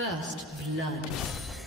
First blood.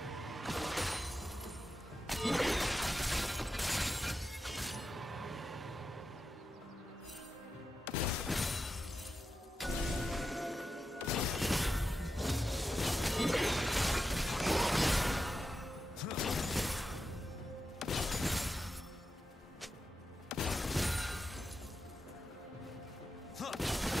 Huh.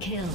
Kill.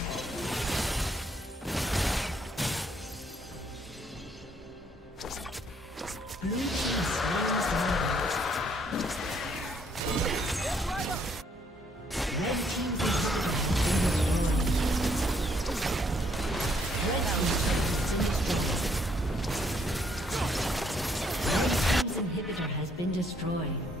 Destroyed.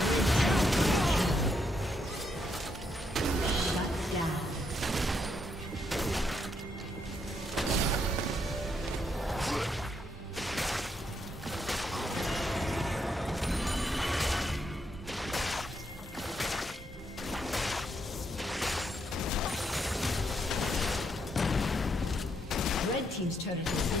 Turret has been destroyed.